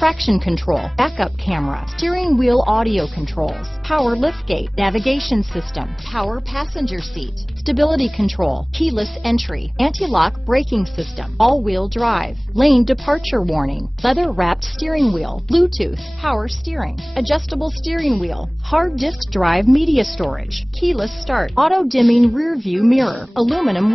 traction control, backup camera, steering wheel audio controls, power liftgate, navigation system, power passenger seat, stability control, keyless entry, anti-lock braking system, all-wheel drive, lane departure warning, leather wrapped steering wheel, Bluetooth, power steering, adjustable steering wheel, hard disk drive media storage, keyless start, auto dimming rear view mirror, aluminum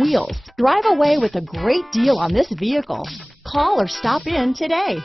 wheels. Drive away with a great deal on this vehicle. Call or stop in today.